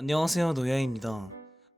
안녕하세요 노야입니다.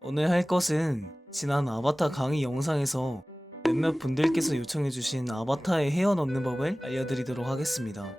오늘 할 것은 지난 아바타 강의 영상에서 몇몇 분들께서 요청해주신 아바타에 헤어 넣는 법을 알려드리도록 하겠습니다.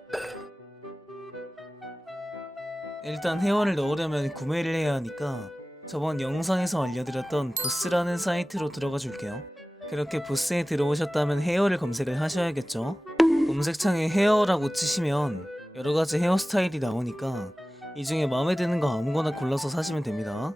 일단 헤어를 넣으려면 구매를 해야 하니까 저번 영상에서 알려드렸던 부스라는 사이트로 들어가 줄게요. 그렇게 부스에 들어오셨다면 헤어를 검색을 하셔야겠죠. 검색창에 헤어라고 치시면 여러가지 헤어스타일이 나오니까 이 중에 마음에 드는 거 아무거나 골라서 사시면 됩니다.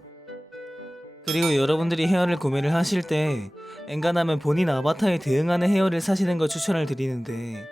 그리고 여러분들이 헤어를 구매를 하실 때 엔간하면 본인 아바타에 대응하는 헤어를 사시는 걸 추천을 드리는데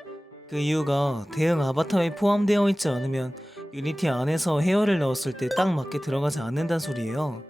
그 이유가 대응 아바타에 포함되어 있지 않으면 유니티 안에서 헤어를 넣었을 때 딱 맞게 들어가지 않는다는 소리예요.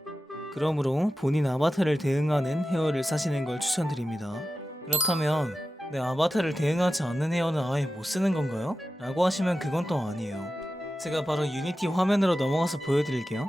그러므로 본인 아바타를 대응하는 헤어를 사시는 걸 추천드립니다. 그렇다면 내 아바타를 대응하지 않는 헤어는 아예 못 쓰는 건가요? 라고 하시면 그건 또 아니에요. 제가 바로 유니티 화면으로 넘어가서 보여드릴게요.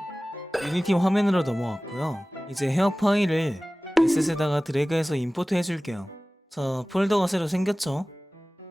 유니티 화면으로 넘어왔고요. 이제 헤어 파일을 에셋에다가 드래그해서 임포트 해줄게요. 자, 폴더가 새로 생겼죠?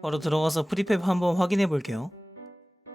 바로 들어가서 프리팹 한번 확인해 볼게요.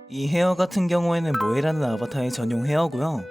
이 헤어 같은 경우에는 모에라는 아바타의 전용 헤어고요.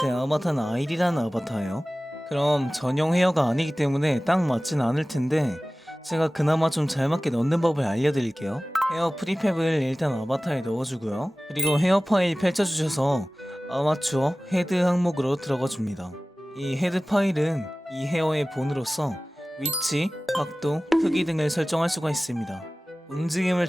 제 아바타는 아일이라는 아바타예요. 그럼 전용 헤어가 아니기 때문에 딱 맞진 않을 텐데 제가 그나마 좀 잘 맞게 넣는 법을 알려드릴게요. 헤어 프리팹을 일단 아바타에 넣어주고요. 그리고 헤어 파일 펼쳐주셔서 아마추어 헤드 항목으로 들어가 줍니다. 이 헤드 파일은 이 헤어의 본으로서 위치, 각도, 크기 등을 설정할 수가 있습니다. 움직임을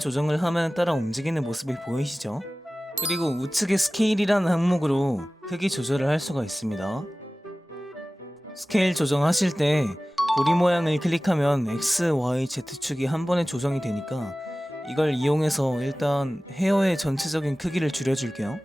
조정을 하면 따라 움직이는 모습이 보이시죠? 그리고 우측의 스케일이라는 항목으로 크기 조절을 할 수가 있습니다. 스케일 조정하실 때 고리 모양을 클릭하면 X, Y, Z축이 한 번에 조정이 되니까 이걸 이용해서 일단 헤어의 전체적인 크기를 줄여줄게요.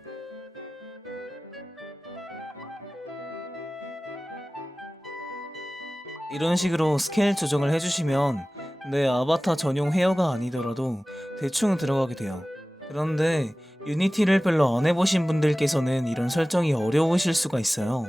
이런 식으로 스케일 조정을 해주시면 내 아바타 전용 헤어가 아니더라도 대충 들어가게 돼요. 그런데 유니티를 별로 안 해보신 분들께서는 이런 설정이 어려우실 수가 있어요.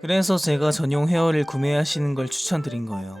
그래서 제가 전용 헤어를 구매하시는 걸 추천드린 거예요.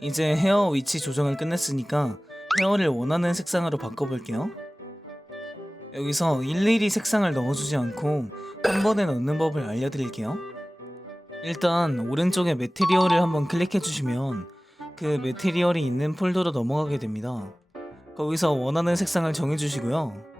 이제 헤어 위치 조정을 끝냈으니까 헤어를 원하는 색상으로 바꿔볼게요. 여기서 일일이 색상을 넣어주지 않고 한 번에 넣는 법을 알려드릴게요. 일단 오른쪽에 매트리얼을 한번 클릭해주시면 그 매트리얼이 있는 폴더로 넘어가게 됩니다. 거기서 원하는 색상을 정해주시고요.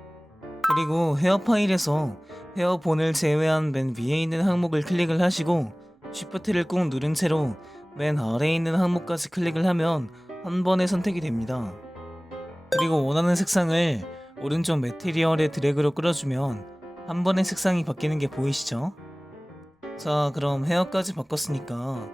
그리고 헤어 파일에서 헤어 본을 제외한 맨 위에 있는 항목을 클릭을 하시고 쉬프트를 꾹 누른 채로 맨 아래에 있는 항목까지 클릭을 하면 한 번에 선택이 됩니다. 그리고 원하는 색상을 오른쪽 매트리얼에 드래그로 끌어주면 한 번에 색상이 바뀌는 게 보이시죠? 자 그럼 헤어까지 바꿨으니까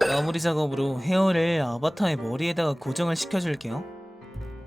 마무리 작업으로 헤어를 아바타의 머리에다가 고정을 시켜줄게요.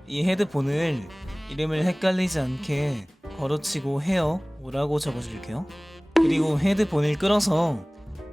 이 헤드폰을 이름을 헷갈리지 않게 걸어치고 헤어 오라고 적어줄게요. 그리고 헤드폰을 끌어서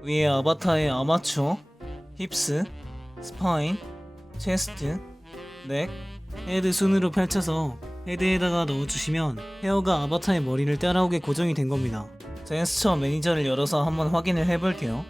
위에 아바타의 아마추어, 힙스, 스파인, 체스트, 넥, 헤드 순으로 펼쳐서 헤드에다가 넣어주시면 헤어가 아바타의 머리를 따라오게 고정이 된 겁니다. 제스처 매니저를 열어서 한번 확인을 해볼게요.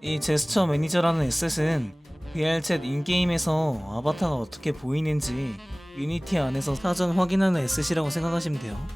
이 제스처 매니저라는 에셋은 VR챗 인게임에서 아바타가 어떻게 보이는지 유니티 안에서 사전 확인하는 에셋이라고 생각하시면 돼요.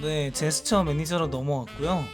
네, 제스처 매니저로 넘어왔고요.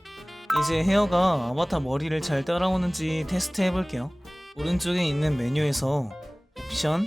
이제 헤어가 아바타 머리를 잘 따라오는지 테스트 해볼게요. 오른쪽에 있는 메뉴에서 옵션,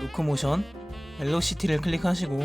로코모션, 벨로시티를 클릭하시고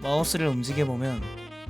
마우스를 움직여보면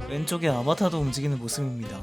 왼쪽에 아바타도 움직이는 모습입니다.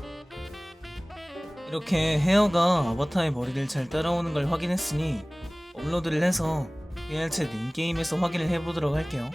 이렇게 헤어가 아바타의 머리를 잘 따라오는 걸 확인했으니 업로드를 해서 VR챗 인게임에서 확인을 해보도록 할게요.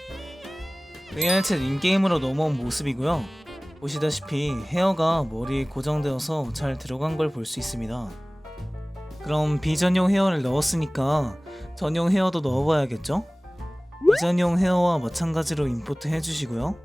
VR챗 인게임으로 넘어온 모습이고요. 보시다시피 헤어가 머리에 고정되어서 잘 들어간 걸 볼 수 있습니다. 그럼 비전용 헤어를 넣었으니까 전용 헤어도 넣어봐야겠죠? 비전용 헤어와 마찬가지로 임포트 해주시고요.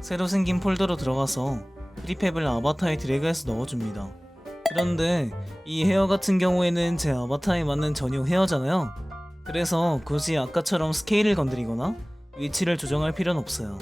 새로 생긴 폴더로 들어가서 프리팹을 아바타에 드래그해서 넣어줍니다. 그런데 이 헤어 같은 경우에는 제 아바타에 맞는 전용 헤어잖아요. 그래서 굳이 아까처럼 스케일을 건드리거나 위치를 조정할 필요는 없어요.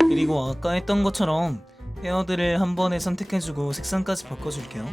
그리고 아까 했던 것처럼 헤어들을 한 번에 선택해주고 색상까지 바꿔줄게요.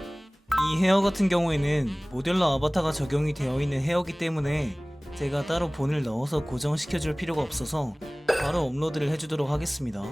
이 헤어 같은 경우에는 모듈러 아바타가 적용이 되어 있는 헤어기 때문에 제가 따로 본을 넣어서 고정시켜줄 필요가 없어서 바로 업로드를 해주도록 하겠습니다.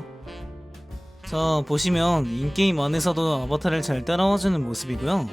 자 보시면 인게임 안에서도 아바타를 잘 따라와주는 모습이고요.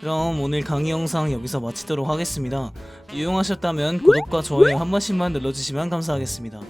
그럼 오늘 강의 영상 여기서 마치도록 하겠습니다. 유용하셨다면 구독과 좋아요 한 번씩만 눌러주시면 감사하겠습니다